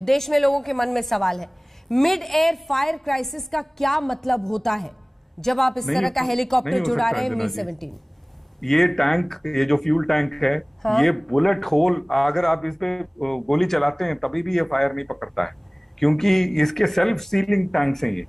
देश में लोगों के मन में सवाल है। मिड एयर फायर क्राइसिस का क्या मतलब होता है? जब आप इस तरह का हेलीकॉप्टर जुड़ा रहे हैं मी सेवनटीन। ये टैंक ये जो फ्यूल टैंक है हाँ। ये बुलेट होल अगर आप इस पे गोली चलाते हैं तभी भी ये फायर नहीं पकड़ता है। क्योंकि इसके सेल्फ सीलिंग टैंक हैं ये।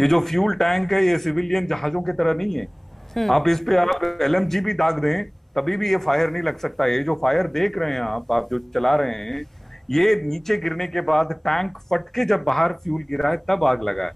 ये जो फ्यूल टैंक है ये सिविलियन जहाजों की तरह नहीं है। आप इस पे आप एल भी दाग दें तभी भी ये फायर नहीं लग सकता। ये जो फायर देख रहे हैं आप आप जो चला रहे हैं ये नीचे गिरने के बाद टैंक फट के जब बाहर फ्यूल गिरा है तब आग लगा है।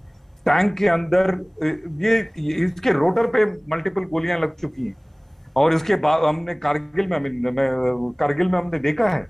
टैंक के अंदर ये, इसके रोटर पे मल्टीपल गोलियाँ लग चुकी हैं। और इसके बाद हमने कारगिल मैं- कारगिल में हमने देखा है।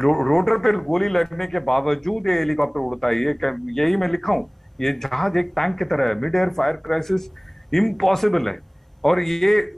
रो, रोटर पे गोली लगने के बावजूद ये हेलीकॉप्टर उड़ता है। ये यही मैं लिखा हूँ ये जहाज़ एक टैंक की तरह है। Mid air fire crisis impossible है। और ये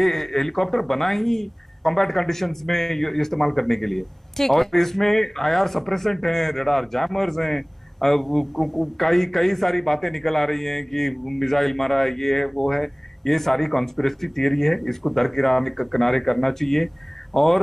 ये हेलीकॉप्टर बना ही कॉम्बैट कंडीशंस में इस्तेमाल करने के लिए। ठीक और है। इसमें आईआर सप्रेसेंट हैं रडार जैमर्स हैं कई कई सारी बातें निकल आ रही हैं कि मिसाइल मारा है ये है वो है ये सारी कॉन्स्पिरसी थियरी है इसको दरकिनारे किनारे करना चाहिए। और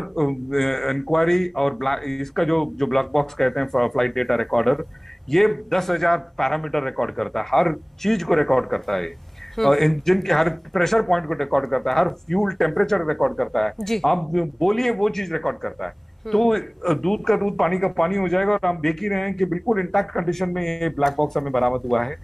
इंक्वायरी और इसका जो जो ब्लैक बॉक्स कहते हैं फ़्लाइट डेटा रिकॉर्डर ये दस हज़ार पैरामीटर रिकॉर्ड करता है हर चीज़ को रिकॉर्ड करता है। और इंजन के हर प्रेशर पॉइंट को रिकॉर्ड करता है हर फ्यूल टेम्परेचर रिकॉर्ड करता है। आप बोलिए वो चीज़ रिकॉर्ड करता है। तो दूध का दूध पानी का पानी हो जाएगा और हम देख ही रहे हैं कि बिल्कुल इंटैक्ट कंडीशन में ये ब्लैक बॉक्स हमें बरामद हुआ है।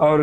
और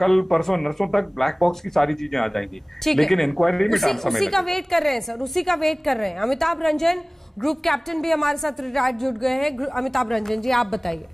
कल परसों नरसों तक ब्लैक बॉक्स की सारी चीज़ें आ जाएँगी। ठीक है। लेकिन इंक्वायरी में उसी, समय उसी का वेट कर रहे हैं सर उसी का वेट कर रहे हैं। अमिताभ रंजन ग्रुप कैप्टन भी हमारे साथ रिटायर्ड जुड़ गए हैं। अमिताभ रंजन जी आप बताइए।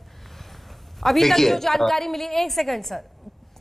अभी तक जो जानकारी मिली एक सेकंड सर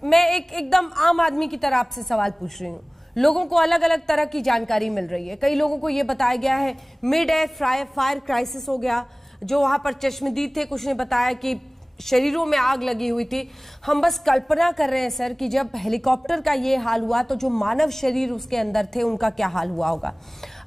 मैं एक एकदम आम आदमी की तरह आपसे सवाल पूछ रही हूँ। लोगों को अलग अलग तरह की जानकारी मिल रही है। कई लोगों को यह बताया गया है mid air fire fire crisis हो गया, जो वहाँ पर चश्मदीद थे, कुछ ने बताया कि शरीरों में आग लगी हुई थी। हम बस कल्पना कर रहे हैं, सर, कि जब हेलीकॉप्टर का ये हाल हुआ तो जो मानव शरीर उसके अंदर थे, उनका क्या हाल हुआ होगा?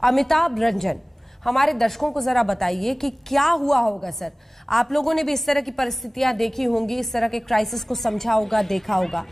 अमिताभ रंजन, हमारे दर्शकों को जरा बताइए कि क्या हुआ होगा, सर? आप लोगों ने भी इस तरह की परिस्थितियाँ देखी होंगी, इस तरह के क्राइसिस को समझा होगा, देखा होगा।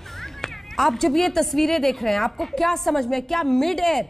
आप जब ये तस्वीरें देख रहे हैं आपको क्या समझ में क्या मिड एयर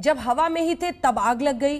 जब हवा में ही थे तब आग लग गई।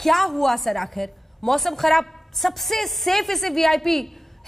क्या हुआ सर आखिर? मौसम खराब सबसे सेफ़ इसे वीआईपी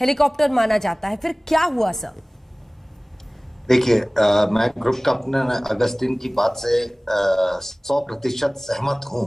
हेलीकॉप्टर माना जाता है। फिर क्या हुआ सर? देखिए मैं ग्रुप कैप्टन अगस्टिन की बात से सौ प्रतिशत सहमत हूँ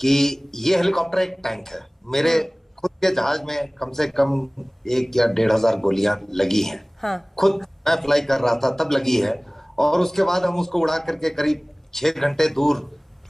कि ये हेलीकॉप्टर एक टैंक है। मेरे खुद के जहाज़ में कम से कम एक या डेढ़ हज़ार गोलियाँ लगी हैं। हाँ। खुद मैं फ्लाई कर रहा था तब लगी है। और उसके बाद हम उसको उड़ा करके करीब छह घंटे दूर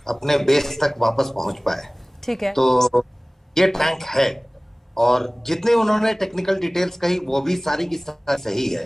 अपने बेस तक वापस पहुँच पाए। ठीक है। तो ये टैंक है। और जितने उन्होंने टेक्निकल डिटेल्स कही वो भी सारी की सारी सही है।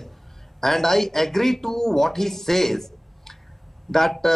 And I agree to what he says that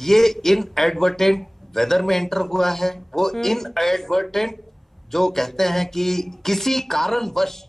ये इन एडवर्टेंट वेदर में एंटर हुआ है वो इन एडवर्टेंट जो कहते हैं कि किसी कारणवश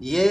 ये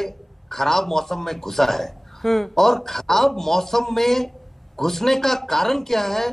खराब मौसम में घुसा है। हम्म। और खराब मौसम में घुसने का कारण क्या है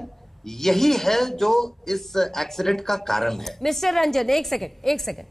यही है जो इस एक्सीडेंट का कारण है। मिस्टर रंजन एक सेकेंड एक सेकेंड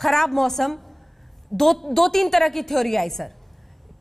खराब मौसम दो दो तीन तरह की थ्योरी आई सर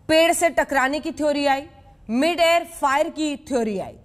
पेड़ से टकराने की थ्योरी आई मिड एयर फायर की थ्योरी आई।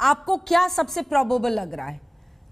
आपको क्या सबसे प्रोबेबल लग रहा है?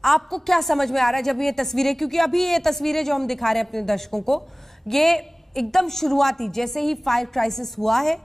आपको क्या समझ में आ रहा है जब ये तस्वीरें, क्योंकि अभी ये तस्वीरें जो हम दिखा रहे हैं अपने दर्शकों को, ये एकदम शुरुआती, जैसे ही फायर क्राइसिस हुआ है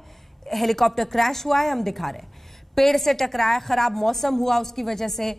हेलीकॉप्टर क्रैश हुआ है, हम दिखा रहे हैं। पेड़ से टकराया, खराब मौसम हुआ उसकी वजह से।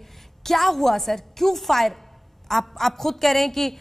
क्या हुआ, सर? क्यों फायर आप आप खुद कह रहे हैं कि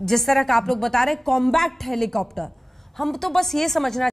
जिस तरह का आप लोग बता रहे हैं कॉम्बैक्ट हेलीकॉप्टर हम तो बस ये समझना